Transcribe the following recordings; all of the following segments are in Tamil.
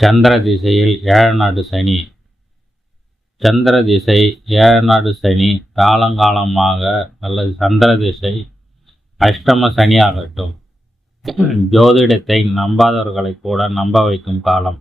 சந்திர திசையில் ஏழநாடு சனி. சந்திர திசை ஏழநாடு சனி. காலங்காலமாக அல்லது சந்திர திசை அஷ்டம சனியாகட்டும் ஜோதிடத்தை நம்பாதவர்களை கூட நம்ப வைக்கும் காலம்.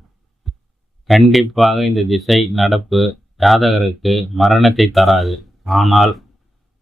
கண்டிப்பாக இந்த திசை நடப்பு ஜாதகருக்கு மரணத்தை தராது. ஆனால்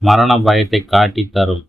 மரண பயத்தை காட்டி தரும்.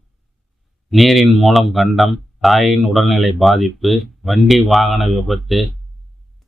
நீரின் மூலம் கண்டம் தாயின் உடல்நிலை பாதிப்பு வண்டி வாகன விபத்து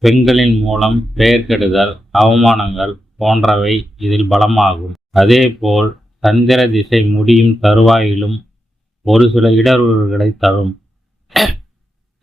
பெண்களின் மூலம் பெயர் கெடுதல் அவமானங்கள் போன்றவை இதில் பலமாகும். அதேபோல் சந்திர திசை முடியும் தருவாயிலும் ஒரு சில இடர்வுகளை தரும்.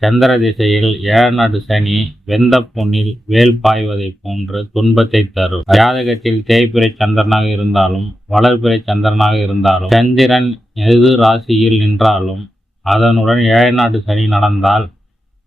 சந்திர திசையில் ஏழநாடு சனி வெந்த பொன்னில் வேல் பாய்வதைப் போன்று துன்பத்தை தரும். ஜாதகத்தில் தேய்பிறை சந்திரனாக இருந்தாலும் வளர்பிறை சந்திரனாக இருந்தாலும் சந்திரன் எது ராசியில் நின்றாலும் அதனுடன் ஏழநாடு சனி நடந்தால்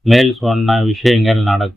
மேல் சொன்ன விஷயங்கள் நடக்கும்.